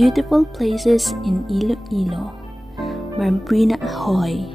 beautiful places in Iloilo, Marbrina Ahoy,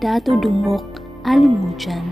Dato Dungok, Alimujan,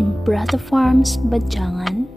Imbrata Farms, Badyangan,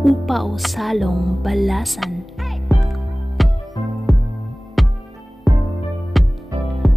Upa o Salong, Balasan,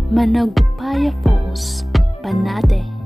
Managupaya Falls, Panate,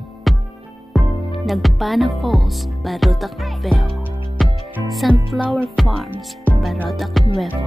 Nagpana Falls, Barotac Nuevo, Sunflower Farms, Barotac Nuevo.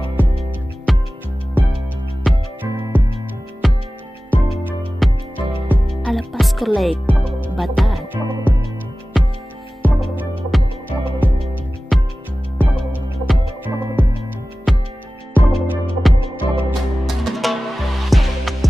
Alapasco Lake, Bataan.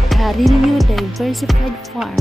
Carillo Diversified Farm,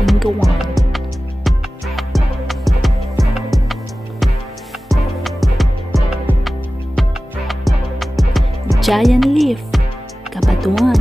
Ingawan. Giant Leaf, Kabatuan.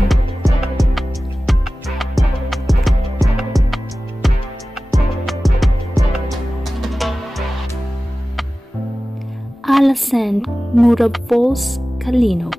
Alasan, Murab Falls, Kalino.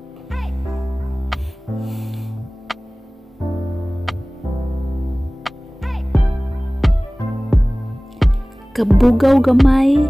Kabugaw Gamay,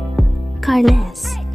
Carles.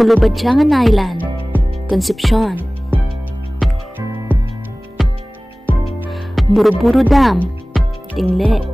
Bulubadyangan Island, Concepcion. Muruburu Dam, Tingle.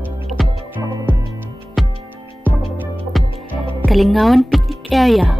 Kalingawan Picnic Area,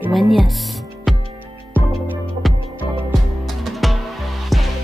Dueñas.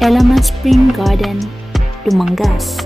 Element Spring Garden, Dumangas.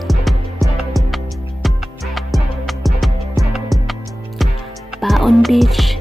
Paon Beach,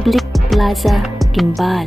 Public Plaza, Gimbal.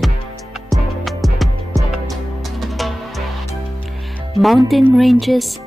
Mountain Ranges,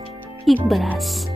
Igbaras.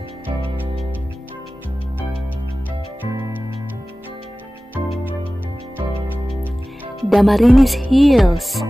Damarinis Hills,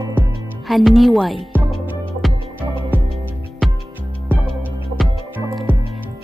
Haniway.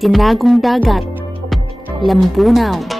Tinagong Dagat, Lambunaw.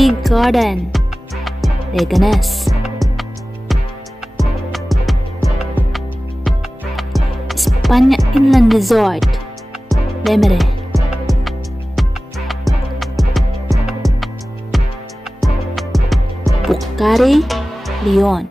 Tea Garden, Leganes. Spanya Inland Resort, Lemere. Bukhari, Lyon.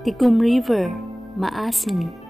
Tikum River, Maasin.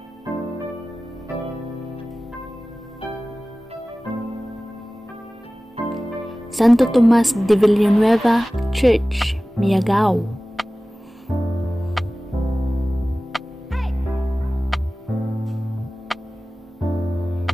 Santo Tomas de Villanueva Church, Miagao.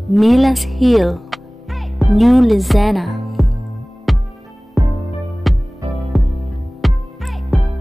Milas Hill, New Lizana.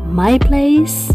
My Place,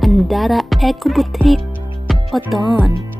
Andara Eco Boutique, Oton.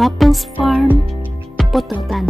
Maples Farm, Pototan.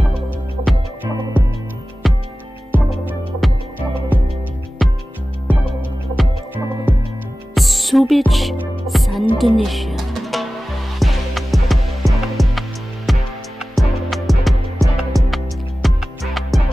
Subic, San Dionisio.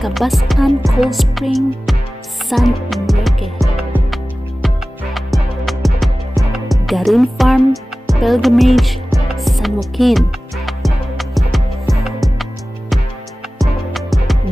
Kabasan Cold Spring, San Enrique. Garin Farm, Pilgrimage, San Joaquin.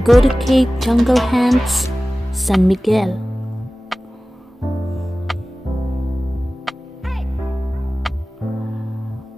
Good Cake Jungle Hands, San Miguel.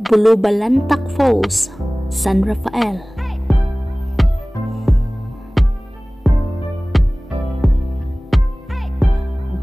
Bulubalantak Falls, San Rafael.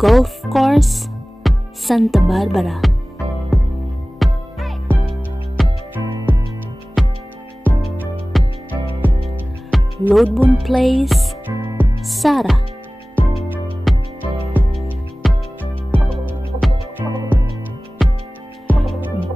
Golf Course, Santa Barbara. Lodbun Place, Sara.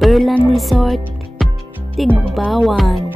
Berlan Resort, Tigbawan.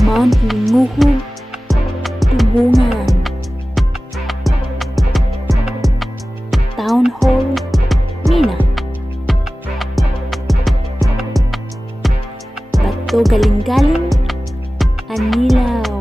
Mount Linguhug, Bato Galing-Galing, Anilaw.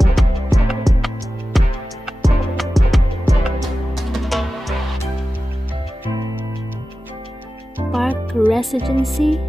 Park Residency,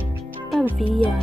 Pavia.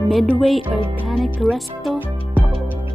Midway Organic Resto,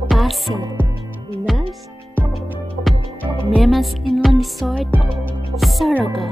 Pasig. Last, Memas Inland Resort, Saraga.